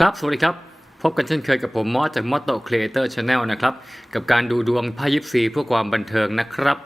ครับ สวัสดีครับ พบกันเช่นเคยกับผมมอสจาก Motto Creator Channel นะครับ กับการดูดวงไพ่ยิปซีเพื่อความบันเทิงนะครับ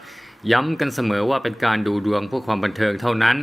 ย้ำกันเสมอว่าเป็นการดูดวงเพื่อความบันเทิงเท่านั้น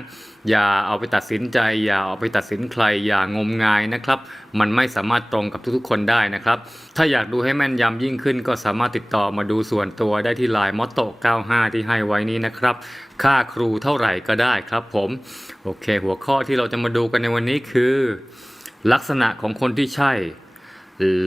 อย่าเอาไปตัดสินใจ อย่าเอาไปตัดสินใคร อย่างมงายนะครับ มันไม่สามารถตรงกับทุกๆ คนได้นะครับ ถ้าอยากดูให้แม่นยำยิ่งขึ้น ก็สามารถติดต่อมาดูส่วนตัวได้ที่ไลน์ Motto 95 ที่ให้ไว้นี้นะครับ ค่าครูเท่าไหร่ก็ได้ครับผม โอเค หัวข้อที่เราจะมาดูกันในวันนี้คือ ลักษณะของคนที่ใช่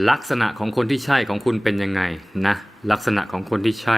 ลักษณะของคนที่ใช่ของคุณเป็นยังไงนะลักษณะของคนที่ใช่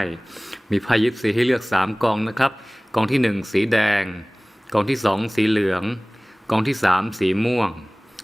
มีไพ่ยิปซีให้เลือก 3กองนะครับกองที่ 1 สีแดง กองที่ 2 สีเหลือง กองที่ 3 สีม่วง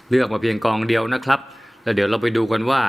เลือกมาเพียงกองเดียวนะครับ แล้วเดี๋ยวเราไปดูกันว่า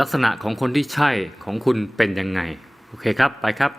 ลักษณะของคนที่ใช่ของคุณเป็นยังไงโอเคครับไปครับ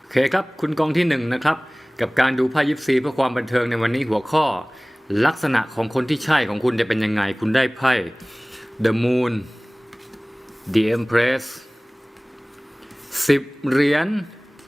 โอเคครับคุณกองที่หนึ่งนะครับกับการดูไพ่ยิปซีเพื่อความบันเทิงในวันนี้หัวข้อ ลักษณะของคนที่ใช่ของคุณจะเป็นยังไง คุณได้ไพ่ The Moon The Empress 10 เหรียญ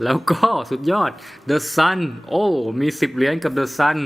แล้วก็สุดยอด The Sun โอ้ มี 10 เหรียญกับ The Sun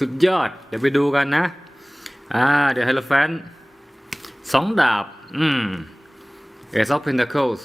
สุดยอด เดี๋ยวไปดูกันนะ อ่า เดี๋ยวไฮโลแฟนสองดาบ อืม Ace of Pentacles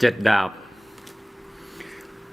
เจ็ดดาบ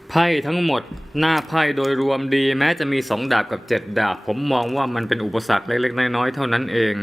ไพ่ทั้งหมดหน้าไพ่โดยรวมดี แม้จะมี 2 ดาบกับ 7 ดาบ ผมมองว่ามันเป็นอุปสรรคเล็กๆน้อยๆเท่านั้นเอง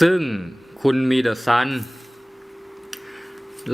ซึ่งคุณมีเดอะซัน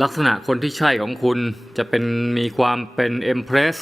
ลักษณะคนที่ใช่ของคุณจะเป็นมีความเป็นเอ็มเพรส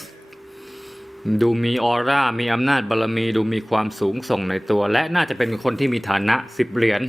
ดูมีออร่า มีอำนาจบารรมี ดูมีความสูงส่งในตัว และน่าจะเป็นคนที่มีฐานะ10เหรียญ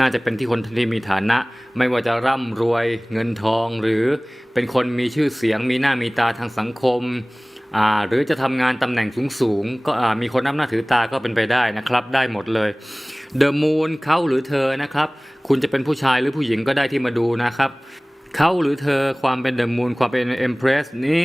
น่าจะเป็นที่คนที่มีฐานะ ไม่ว่าจะร่ำรวยเงินทอง หรือเป็นคนมีชื่อเสียง มีหน้ามีตาทางสังคมหรือจะทำงานตำแหน่งสูงๆก็มีคนนับหน้าถือตาก็เป็นไปได้นะครับ ได้หมดเลยเดอะมูนเขาหรือเธอนะครับ คุณจะเป็นผู้ชายหรือผู้หญิงก็ได้ที่มาดูนะครับเขาหรือเธอความเป็นเดอะมูนความเป็นเอ็มเพรสนี้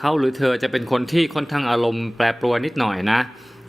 เขาหรือเธอจะเป็นคนที่ค่อนข้างอารมณ์แปรปรวนนิดหน่อยนะ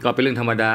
ก็เป็นเรื่องธรรมดา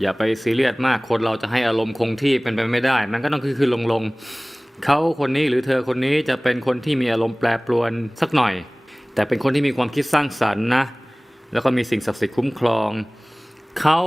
อย่าไปซีเรียสมากคนเราจะให้อารมณ์คงที่เป็นไปไม่ได้ มันก็ต้องคือคือลงลงๆเขาคนนี้หรือเธอคนนี้จะเป็นคนที่มีอารมณ์แปรปรวนสักหน่อย แต่เป็นคนที่มีความคิดสร้างสรรค์นะ แล้วก็มีสิ่งศักดิ์สิทธิ์คุ้มครองเขา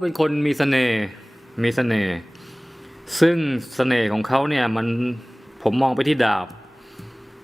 เป็นคนมีเสน่ห์มีเสน่ห์ซึ่งเสน่ห์ของเขาเนี่ยมันผมมองไปที่ดาบ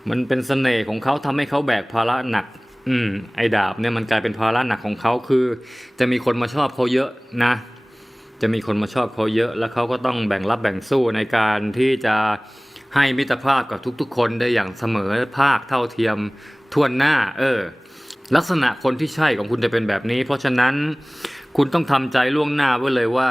มันเป็นเสน่ห์ของเขาทำให้เขาแบกภาระหนัก อืมไอ้ดาบเนี่ยมันกลายเป็นภาระหนักของเขาคือ จะมีคนมาชอบเขาเยอะนะ จะมีคนมาชอบเขาเยอะ แล้วเขาก็ต้องแบ่งรับแบ่งสู้ในการที่จะให้มิตรภาพกับทุกๆ คนได้อย่างเสมอภาคเท่าเทียมทั่วหน้า เออ ลักษณะคนที่ใช่ของคุณจะเป็นแบบนี้ เพราะฉะนั้นคุณต้องทำใจล่วงหน้าไว้เลยว่า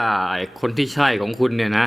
คนที่ใช่ของคุณเนี่ยนะ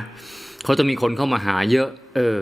เขาจะมีคนเข้ามาหาเยอะ เออ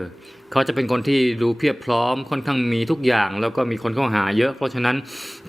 เขาจะเป็นคนที่ดูเพียบพร้อมค่อนข้างมีทุกอย่าง แล้วก็มีคนเข้าหาเยอะ เพราะฉะนั้น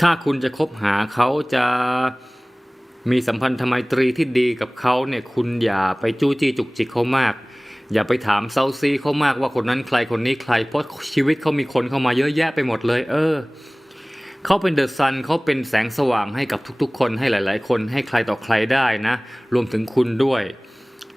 ถ้าคุณจะคบหาเขาจะ มีสัมพันธไมตรีที่ดีกับเขาเนี่ยคุณอย่าไปจู้จี้จุกจิกเขามาก อย่าไปถามเซาซีเขามากว่าคนนั้นใครคนนี้ใครเพราะชีวิตเขามีคนเข้ามาเยอะแยะไปหมดเลย เออเขาเป็นเดอะซันเขาเป็นแสงสว่างให้กับทุกๆ คนให้หลาย ๆ คนให้ใครต่อใครได้นะ รวมถึงคุณด้วย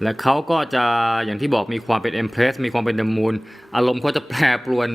และเขาก็จะอย่างที่บอกมีความเป็นเอ็มเพรสมีความเป็นเดมูนอารมณ์เขาจะแปรปรวน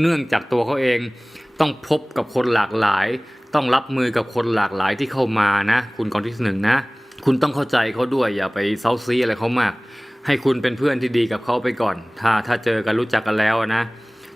เนื่องจากตัวเขาเอง ต้องพบกับคนหลากหลาย ต้องรับมือกับคนหลากหลายที่เข้ามานะ คุณกองที่หนึ่งนะ คุณต้องเข้าใจเขาด้วยอย่าไปเซาซีอะไรเขามาก ให้คุณเป็นเพื่อนที่ดีกับเขาไปก่อน ถ้าถ้าเจอกันรู้จักกันแล้วนะ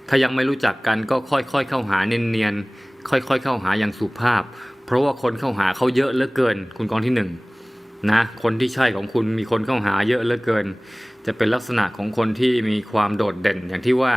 ถ้ายังไม่รู้จักกันก็ค่อยๆเข้าหาเนียนๆค่อยๆเข้าหาอย่างสุภาพ เพราะว่าคนเข้าหาเขาเยอะเหลือเกิน คุณกองที่หนึ่งนะคนที่ใช่ของคุณมีคนเข้าหาเยอะเหลือเกิน จะเป็นลักษณะของคนที่มีความโดดเด่นอย่างที่ว่า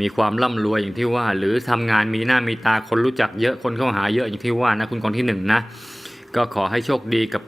มีความร่ำรวยอย่างที่ว่า หรือทำงานมีหน้ามีตาคนรู้จักเยอะคนเข้าหาเยอะอย่างที่ว่านะคุณกองที่หนึ่งนะก็ขอให้โชคดีกับ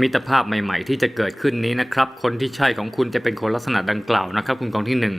มิตรภาพใหม่ ๆ ที่จะเกิดขึ้นนี้นะครับ คนที่ใช่ของคุณจะเป็นคนลักษณะดังกล่าวนะครับ คุณกองที่หนึ่ง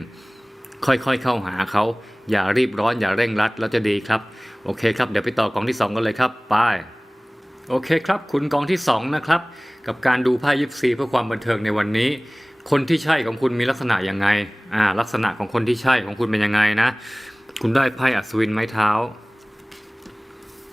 ค่อยๆเข้าหาเขา อย่ารีบร้อนอย่าเร่งรัดแล้วจะดีครับ โอเคครับเดี๋ยวไปต่อกองที่ 2 กันเลยครับไปโอเคครับ คุณกองที่ 2 นะครับ กับการดูไพ่ยิปซีเพื่อความบันเทิงในวันนี้ คนที่ใช่ของคุณมีลักษณะยังไงอ่าลักษณะของคนที่ใช่ของคุณเป็นยังไงนะ คุณได้ไพ่อัศวินไม้เท้า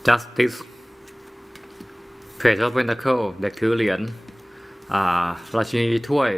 justice page of pentacle เด็กถือเหรียญอ่าราชินีถ้วย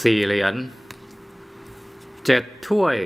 สี่เหรียญเจ็ดถ้วย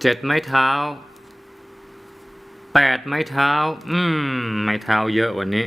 เจ็ดไม้เท้าแปดไม้เท้า อืม ไม้เท้าเยอะวันนี้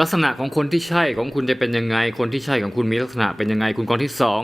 ลักษณะของคนที่ใช่ของคุณจะเป็นยังไง คนที่ใช่ของคุณมีลักษณะเป็นยังไง คุณกองที่สอง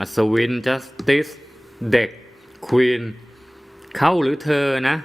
อัศวิน justice เด็ก queen เขาหรือเธอนะ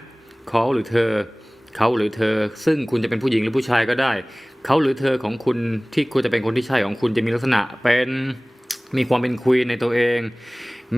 เขาหรือเธอเขาหรือเธอ ซึ่งคุณจะเป็นผู้หญิงหรือผู้ชายก็ได้ เขาหรือเธอของคุณที่คุณจะเป็นคนที่ใช่ของคุณจะมีลักษณะเป็นมีความเป็นควีนในตัวเอง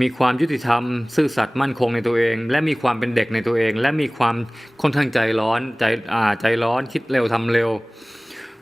มีความยุติธรรม ซื่อสัตย์มั่นคงในตัวเอง และมีความเป็นเด็กในตัวเอง และมีความค่อนข้างใจร้อนใจอ่าใจร้อนคิดเร็วทำเร็ว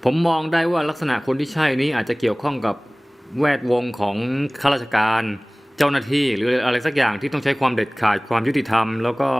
ผมมองได้ว่าลักษณะคนที่ใช่นี้อาจจะเกี่ยวข้องกับแวดวงของข้าราชการ เจ้าหน้าที่หรืออะไรสักอย่างที่ต้องใช้ความเด็ดขาดความยุติธรรม แล้วก็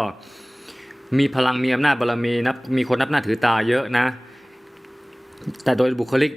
มีพลังมีอำนาจบารมีนับมีคนนับหน้าถือตาเยอะนะ แต่โดยบุคลิก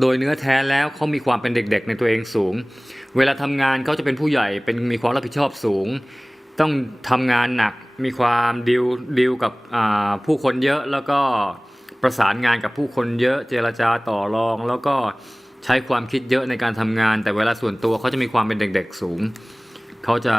โดยเนื้อแท้แล้วเขามีความเป็นเด็ก ๆ ในตัวเองสูง เวลาทำงานเขาจะเป็นผู้ใหญ่เป็นมีความรับผิดชอบสูง ต้องทำงานหนักมีความดิวดิวกับผู้คนเยอะแล้วก็ ประสานงานกับผู้คนเยอะเจรจาต่อรอง แล้วก็ใช้ความคิดเยอะในการทำงาน แต่เวลาส่วนตัวเขาจะมีความเป็นเด็กๆสูง เขาจะ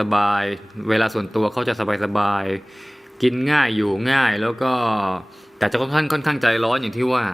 สบายๆเวลาส่วนตัวเขาจะสบายๆกินง่ายอยู่ง่ายแล้วก็แต่จะค่อนข้างค่อนข้างใจร้อนอย่างที่ว่า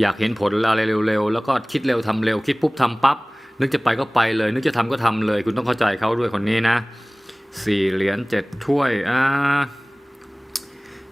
อยากเห็นผลอะไรเร็วๆแล้วก็คิดเร็วทำเร็ว คิดปุ๊บทำปั๊บนึกจะไปก็ไปเลย นึกจะทำก็ทำเลย คุณต้องเข้าใจเขาด้วยคนนี้นะสี่เหรียญเจ็ดถ้วยอ่า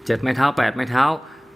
เจ็ดไม้เท้าแปดไม้เท้า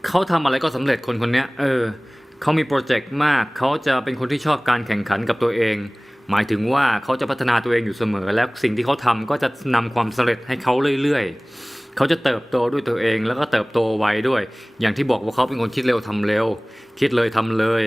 เขาทำอะไรก็สำเร็จคนคนนี้เออเขามีโปรเจกต์มาก เขาจะเป็นคนที่ชอบการแข่งขันกับตัวเอง หมายถึงว่าเขาจะพัฒนาตัวเองอยู่เสมอ และสิ่งที่เขาทำก็จะนำความสำเร็จให้เขาเรื่อยๆ เขาจะเติบโตด้วยตัวเอง แล้วก็เติบโตไวด้วย อย่างที่บอกว่าเขาเป็นคนคิดเร็วทำเร็ว คิดเลยทำเลย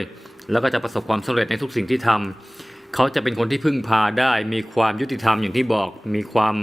แล้วก็จะประสบความสำเร็จในทุกสิ่งที่ทำเขาจะเป็นคนที่พึ่งพาได้ มีความยุติธรรมอย่างที่บอก มีความ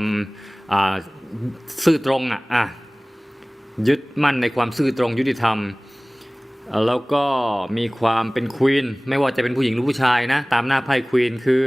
ซื่อตรงอะอะ ยึดมั่นในความซื่อตรงยุติธรรม แล้วก็มีความเป็นควีนไม่ว่าจะเป็นผู้หญิงหรือผู้ชายนะ ตามหน้าไพ่ควีนคือ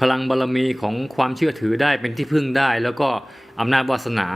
พลังบารมีของความเชื่อถือได้เป็นที่พึ่งได้ แล้วก็อำนาจวาสนา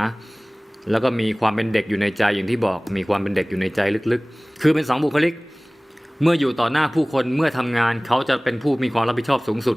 แล้วก็มีความเป็นเด็กอยู่ในใจอย่างที่บอก มีความเป็นเด็กอยู่ในใจลึกๆ คือเป็นสองบุคลิกเมื่ออยู่ต่อหน้าผู้คนเมื่อทำงานเขาจะเป็นผู้มีความรับผิดชอบสูงสุด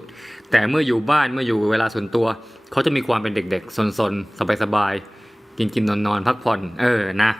แต่เมื่ออยู่บ้านเมื่ออยู่เวลาส่วนตัว เขาจะมีความเป็นเด็กๆสนๆสบายๆ กินกินนอนนอนพักผ่อน เออนะ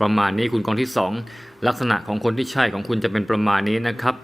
ประมาณนี้คุณกองที่ 2 ลักษณะของคนที่ใช่ของคุณจะเป็นประมาณนี้นะครับ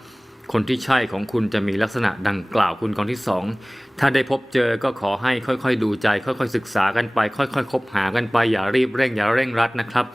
คนที่ใช่ของคุณจะมีลักษณะดังกล่าวคุณกองที่ 2 ถ้าได้พบเจอก็ขอให้ค่อยๆดูใจ ค่อยๆศึกษากันไป ค่อยๆคบหากันไปอย่ารีบเร่งอย่าเร่งรัดนะครับ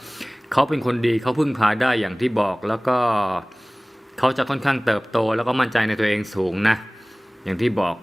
เขาเป็นคนดีเขาพึ่งพาได้อย่างที่บอกแล้วก็เขาจะค่อนข้างเติบโต แล้วก็มั่นใจในตัวเองสูงนะ อย่างที่บอก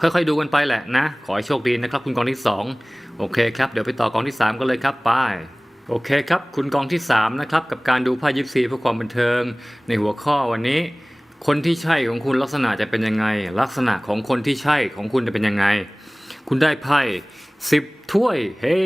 ค่อยๆดูกันไปแหละนะ ขอให้โชคดีนะครับ คุณกองที่ 2 โอเคครับ เดี๋ยวไปต่อกองที่ 3 กันเลยครับไปโอเคครับ คุณกองที่ 3 นะครับ กับการดูไพ่ยิปซีเพื่อความบันเทิง ในหัวข้อวันนี้ คนที่ใช่ของคุณลักษณะจะเป็นยังไง ลักษณะของคนที่ใช่ของคุณจะเป็นยังไง คุณได้ไพ่10ถ้วย เฮ้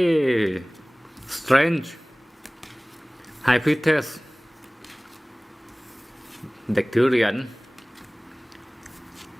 strange high priestess เด็กถือเหรียญ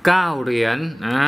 9 เหรียญอ่า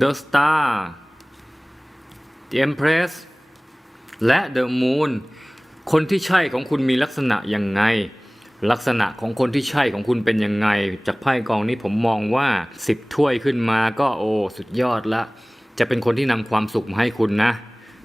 The Star The Empress และ The Moon คนที่ใช่ของคุณมีลักษณะยังไง ลักษณะของคนที่ใช่ของคุณเป็นยังไง จากไพ่กองนี้ผมมองว่า 10 ถ้วยขึ้นมาก็โอ้สุดยอดละ จะเป็นคนที่นำความสุขมาให้คุณนะ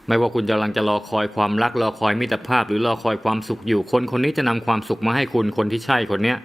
ไม่ว่าคุณกำลังจะรอคอยความรักรอคอยมิตรภาพ หรือรอคอยความสุขอยู่ คนคนนี้จะนำความสุขมาให้คุณคนที่ใช่คนเนี้ย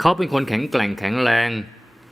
เขาเป็นคนแข็งแกร่งแข็งแรง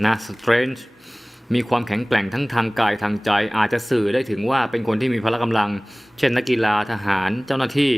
นะ strange มีความแข็งแกร่งทั้งทางกายทางใจ อาจจะสื่อได้ถึงว่าเป็นคนที่มีพละกำลัง เช่นนักกีฬาทหารเจ้าหน้าที่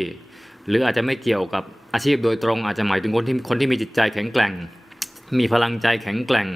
หรืออาจจะไม่เกี่ยวกับอาชีพโดยตรงอาจจะหมายถึงคนที่คนที่มีจิตใจแข็งแกร่ง มีพลังใจแข็งแกร่ง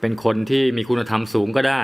เป็นคนที่มีคุณธรรมสูงก็ได้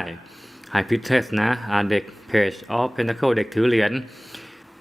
High Priestess นะเด็ก Page of Pentacle เด็กถือเหรียญ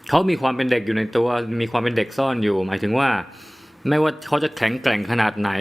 เขามีความเป็นเด็กอยู่ในตัวมีความเป็นเด็กซ่อนอยู่ หมายถึงว่า ไม่ว่าเขาจะแข็งแกร่งขนาดไหน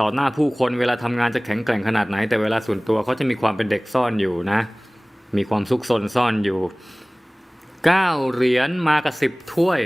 ต่อหน้าผู้คนเวลาทำงานจะแข็งแกร่งขนาดไหน แต่เวลาส่วนตัวเขาจะมีความเป็นเด็กซ่อนอยู่นะ มีความซุกซนซ่อนอยู่เก้าเหรียญมากับสิบถ้วย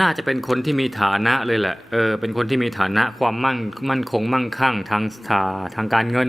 น่าจะเป็นคนที่มีฐานะเลยแหละ เออ เป็นคนที่มีฐานะความมั่งมั่นคงมั่งคั่งทางทาทางการเงิน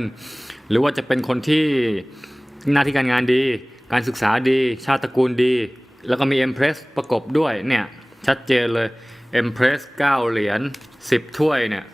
หรือว่าจะเป็นคนที่หน้าที่การงานดี การศึกษาดี ชาติตระกูลดี แล้วก็มี Empress ประกบด้วยเนี่ย ชัดเจนเลย Empress 9เหรียญ10 ถ้วยเนี่ย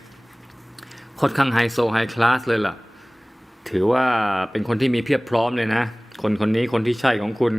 ค่อนข้างไฮโซไฮคลาสเลยล่ะ ถือว่าเป็นคนที่มีเพียบพร้อมเลยนะ คนคนนี้คนที่ใช่ของคุณ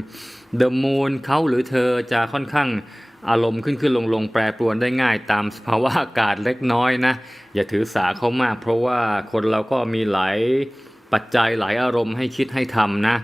The Moon เขาหรือเธอจะค่อนข้างอารมณ์ขึ้นขึ้นลงลงแปรปรวนได้ง่ายตามสภาวะอากาศเล็กน้อยนะ อย่าถือสาเขามาก เพราะว่าคนเราก็มีหลายปัจจัยหลายอารมณ์ให้คิดให้ทำนะ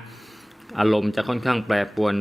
อารมณ์จะค่อนข้างแปรปรวน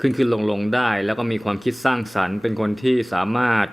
ขึ้นขึ้นลงลงได้ แล้วก็มีความคิดสร้างสรรค์ เป็นคนที่สามารถ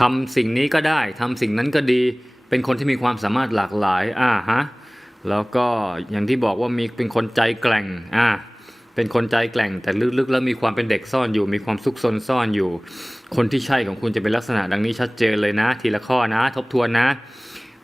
ทำสิ่งนี้ก็ได้ทำสิ่งนั้นก็ดี เป็นคนที่มีความสามารถหลากหลายอ่าฮะแล้วก็อย่างที่บอกว่ามีเป็นคนใจแกร่งอ่าเป็นคนใจแกร่งแต่ลึกๆแล้วมีความเป็นเด็กซ่อนอยู่ มีความซุกซนซ่อนอยู่ คนที่ใช่ของคุณจะเป็นลักษณะดังนี้ชัดเจนเลยนะ ทีละข้อนะ ทบทวนนะ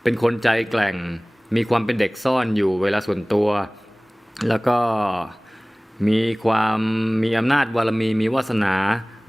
เป็นคนใจแกร่ง มีความเป็นเด็กซ่อนอยู่ เวลาส่วนตัว แล้วก็มีความมีอำนาจบารมีมีวาสนา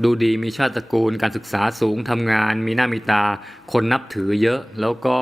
ดูดีมีชาติตระกูลการศึกษาสูงทำงาน มีหน้ามีตาคนนับถือเยอะแล้วก็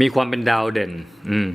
มีความเป็นดาวเด่นอืม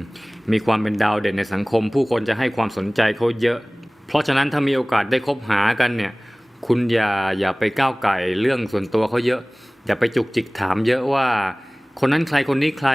มีความเป็นดาวเด่นในสังคม ผู้คนจะให้ความสนใจเขาเยอะ เพราะฉะนั้นถ้ามีโอกาสได้คบหากันเนี่ย คุณอย่าอย่าไปก้าวไก่เรื่องส่วนตัวเขาเยอะ อย่าไปจุกจิกถามเยอะว่า คนนั้นใครคนนี้ใคร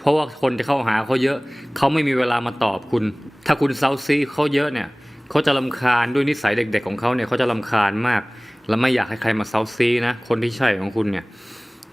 เพราะว่าคนจะเข้าหาเขาเยอะ เขาไม่มีเวลามาตอบคุณ ถ้าคุณเซาซีเขาเยอะเนี่ย เขาจะลำคาญด้วยนิสัยเด็กๆของเขาเนี่ยเขาจะลำคาญมาก แล้วไม่อยากให้ใครมาเซาซีนะคนที่ใช่ของคุณเนี่ย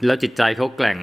แล้วจิตใจเขาแกร่ง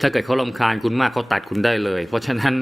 ถ้าเกิดเขาลำคาญคุณมากเขาตัดคุณได้เลย เพราะฉะนั้น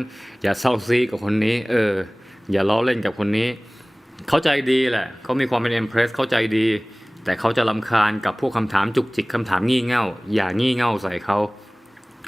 อย่าเซาซีกับคนนี้ เออ อย่าล้อเล่นกับคนนี้ เขาใจดีแหละเขามีความเป็นเอ็มเพรสเข้าใจดี แต่เขาจะลำคาญกับพวกคำถามจุกจิกคำถามงี่เง่า อย่างี่เง่าใส่เขา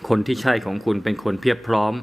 คนที่ใช่ของคุณเป็นคนเพียบพร้อม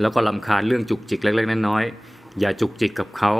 แล้วก็ลำคาญเรื่องจุกจิกเล็กๆน้อยๆอย่าจุกจิกกับเขา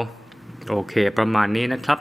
โอเค ประมาณนี้นะครับ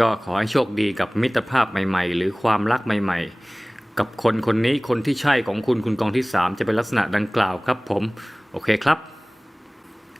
ก็ขอให้โชคดีกับมิตรภาพใหม่ๆ หรือความรักใหม่ ๆ กับคนคนนี้คนที่ใช่ของคุณคุณกองที่ 3 จะเป็นลักษณะดังกล่าวครับ ผมโอเคครับ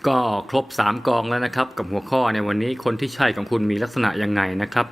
ก็ครบ 3 กองแล้วนะครับ กับหัวข้อในวันนี้คนที่ใช่ของคุณมีลักษณะยังไงนะครับ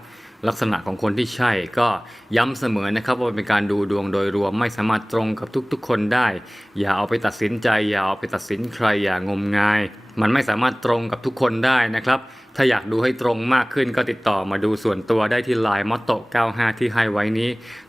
ลักษณะของคนที่ใช่ก็ย้ำเสมอนะครับว่าเป็นการดูดวงโดยรวมไม่สามารถตรงกับทุกๆ คนได้ อย่าเอาไปตัดสินใจ อย่าเอาไปตัดสินใครอย่างมงาย มันไม่สามารถตรงกับทุกคนได้นะครับ ถ้าอยากดูให้ตรงมากขึ้นก็ติดต่อมาดูส่วนตัวได้ที่ Line มอตโต95 ที่ให้ไว้นี้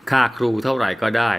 ค่าครูเท่าไหร่ก็ได้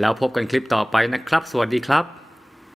แล้วพบกันคลิปต่อไปนะครับ สวัสดีครับ